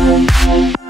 Música